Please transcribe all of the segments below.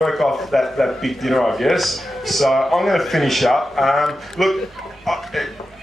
work off that, that big dinner, I guess. So I'm going to finish up. Um, look,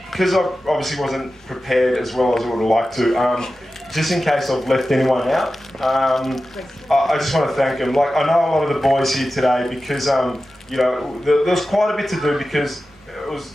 because I, I obviously wasn't prepared as well as I would have liked to. Um, just in case I've left anyone out, um, I, I, just want to thank them. Like I know a lot of the boys here today because um, you know there, there, was quite a bit to do because it was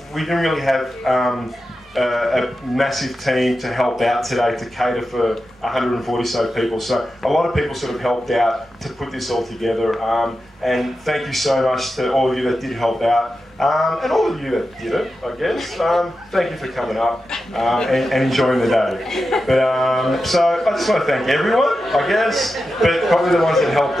we didn't really have um, a, a, massive team to help out today to cater for 140 so people. So a lot of people sort of helped out to put this all together. Um, and thank you so much to all of you that did help out. Um, and all of you that did it, I guess. Um, thank you for coming up um, and, and, enjoying the day. But um, so I just want to thank everyone, I guess, but probably the ones that helped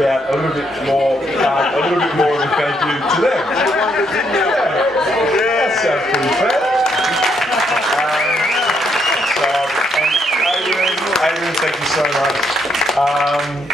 out a little bit more, um, a little bit more of a thank you to them. Yeah, that sounds pretty fair. Adrian, thank you so much. Um,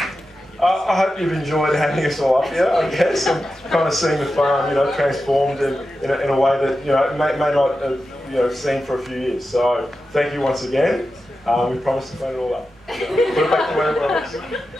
I, I, hope you've enjoyed having us all up here, I guess, and kind of seeing the farm, you know, transformed in, in, a, in a way that, you know, may, may not have, you know, seen for a few years. So thank you once again. Um, we promise to clean it all up. Put it back to where it was.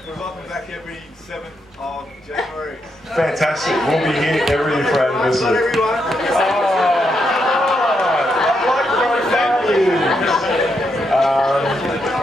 We're welcome back every 7th of January. Fantastic. We'll be here every Friday. for our anniversary. Not everyone. Oh, I like thank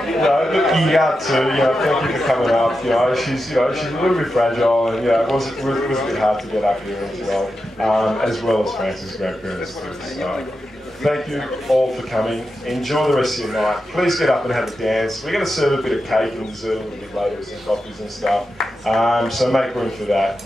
you know, look, you got to, you know, thank you for coming up. You know, she's, you know, she's a little bit fragile, and know, it was, it was, it was a bit hard to get up here as well, um, as well as Frances' grandparents too. So, thank you all for coming. Enjoy the rest of your night. Please get up and have a dance. We're going to serve a bit of cake and dessert a little bit later with some coffees and stuff. Um, so make room for that.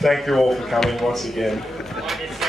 Thank you all for coming once again.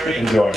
Enjoy.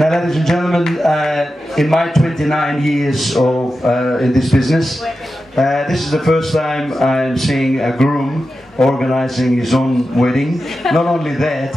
Now, ladies and gentlemen, uh, in my 29 years of uh, in this business, uh, this is the first time I'm seeing a groom organizing his own wedding. Not only that,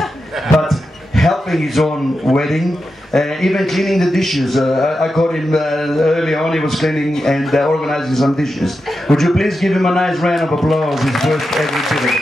but helping his own wedding. Uh, even cleaning the dishes. Uh, I, caught him uh, early on, he was cleaning and organizing some dishes. Would you please give him a nice round of applause? He's worth every it.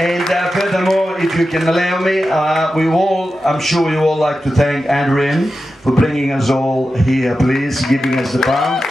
And furthermore, if you can allow me, uh, we all, I'm sure you all like to thank Adrian for bringing us all here, please, giving us the palm.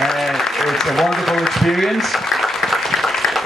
Uh, it's a wonderful experience.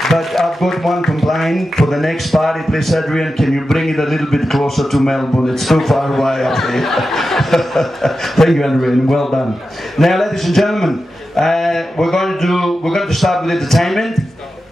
But I've got one complaint for the next party. Please, Adrian, can you bring it a little bit closer to Melbourne? It's too far away up here. Thank you, Adrian. Well done. Now, ladies and gentlemen, uh, we're going to do. We're going to start with entertainment,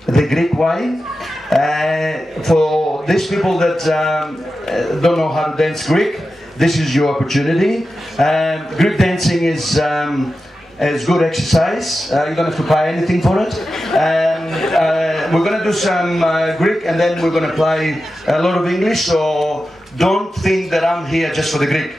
the Greek way. Uh, for these people that um, uh, don't know how to dance Greek, this is your opportunity. Um, Greek dancing is um, is good exercise. Uh, you don't have to pay anything for it. And uh, we're going to do some uh, Greek and then we're going to play a lot of English. So don't think that I'm here just for the Greek.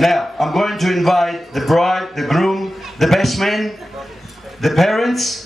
Now, I'm going to invite the bride, the groom, the best man, the parents,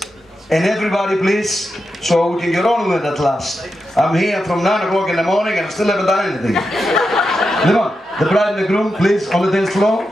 and everybody please, so we can get on with it at last. I'm here from 9 o'clock in the morning and I still haven't done anything. Come on, the bride and the groom, please, on the dance floor.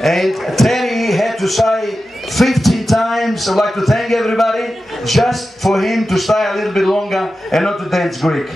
And Terry had to say 50 times, I'd like to thank everybody, just for him to stay a little bit longer and not to dance Greek.